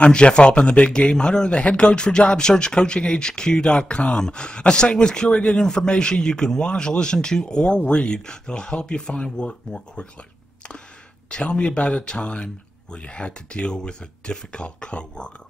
I'm Jeff Altman, the Big Game Hunter, the head coach for JobSearchCoachingHQ.com, a site with curated information you can watch, listen to, or read that'll help you find work more quickly. Tell me about a time where you had to deal with a difficult coworker.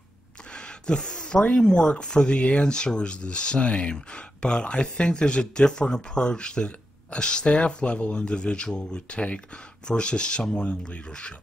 The framework for the answer is the same, but I think there's a different approach that a staff level individual would take versus someone in leadership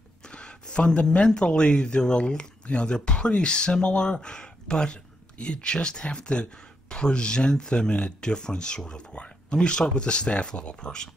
fundamentally they're a, you know they're pretty similar, but you just have to present them in a different sort of way. Let me start with the staff level person.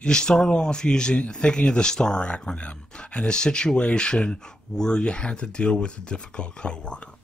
You start off using thinking of the STAR acronym and a situation where you had to deal with a difficult coworker.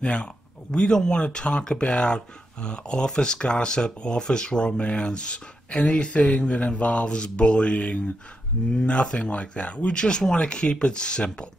Now, we don't want to talk about uh, office gossip, office romance, anything that involves bullying, nothing like that. We just want to keep it simple.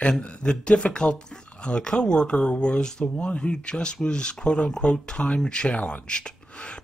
And the difficult uh, coworker was the one who just was quote unquote time challenged.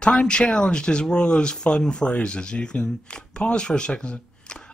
Time challenged is one of those fun phrases. You can pause for a second.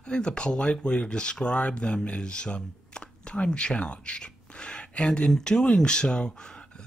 I think the polite way to describe them is um, time challenged. And in doing so,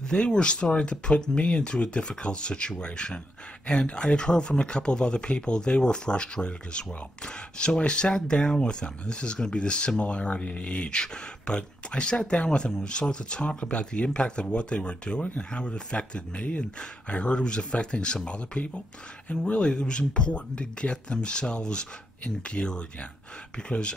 they were starting to put me into a difficult situation. And I had heard from a couple of other people, they were frustrated as well. So I sat down with them, and this is going to be the similarity to each, but I sat down with them and started to talk about the impact of what they were doing and how it affected me. And I heard it was affecting some other people. And really, it was important to get themselves in gear again because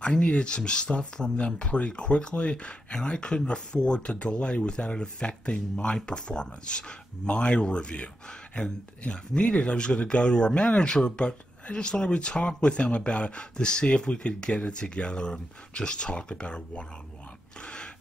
I needed some stuff from them pretty quickly and I couldn't afford to delay without it affecting my performance, my review. And you know, if needed, I was going to go to our manager, but I just thought I would talk with them about it to see if we could get it together and just talk about it one on one.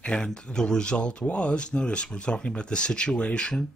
And the result was notice, we're talking about the situation,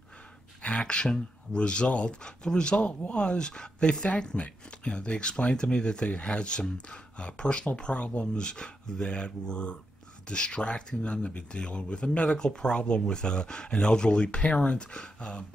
action, result. The result was they thanked me. You know, they explained to me that they had some uh, personal problems that were distracting them. They've been dealing with a medical problem with a, an elderly parent. Um,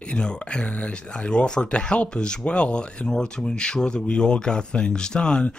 you know, and I, I offered to help as well in order to ensure that we all got things done.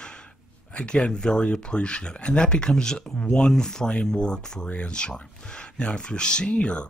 Again, very appreciative. And that becomes one framework for answering. Now, if you're senior,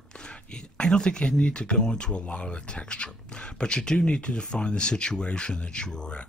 I don't think you need to go into a lot of the texture, but you do need to define the situation that you were in.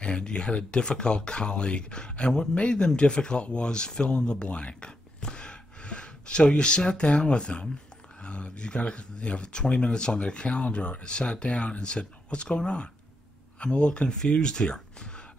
And you had a difficult colleague, and what made them difficult was fill in the blank. So you sat down with them, you got you have 20 minutes on their calendar, sat down and said, What's going on? I'm a little confused here.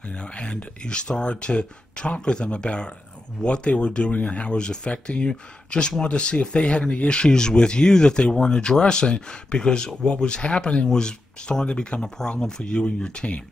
You know, and you start to talk with them about what they were doing and how it was affecting you. Just wanted to see if they had any issues with you that they weren't addressing because what was happening was starting to become a problem for you and your team.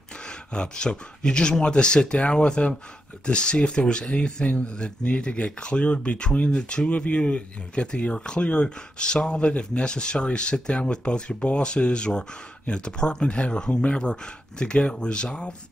Uh, so you just wanted to sit down with them to see if there was anything that needed to get cleared between the two of you, you know, get the air cleared, solve it if necessary, sit down with both your bosses or you know, department head or whomever to get it resolved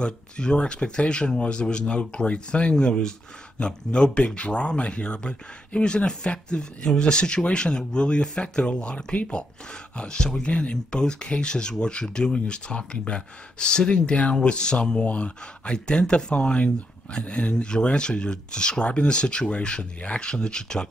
but your expectation was there was no great thing. There was no, no big drama here, but it was an effective. It was a situation that really affected a lot of people. Uh, so again, in both cases, what you're doing is talking about sitting down with someone, identifying, and, and your answer, you're describing the situation, the action that you took,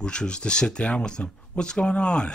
which was to sit down with them. What's going on?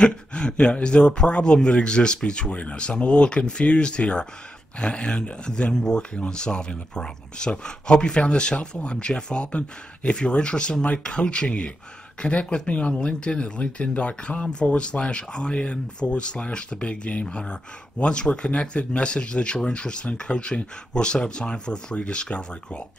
yeah, is there a problem that exists between us? I'm a little confused here and then working on solving the problem. So, hope you found this helpful. I'm Jeff Altman. If you're interested in my coaching you, connect with me on LinkedIn at linkedin.com forward slash in forward slash the big game hunter. Once we're connected, message that you're interested in coaching. We'll set up time for a free discovery call.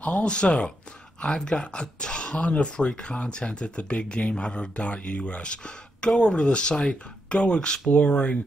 Also, I've got a ton of free content at thebiggamehunter.us. Go over to the site, go exploring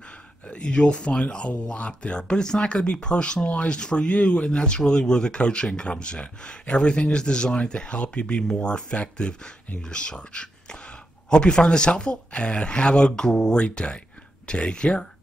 you'll find a lot there. But it's not going to be personalized for you, and that's really where the coaching comes in. Everything is designed to help you be more effective in your search. Hope you find this helpful and have a great day. Take care.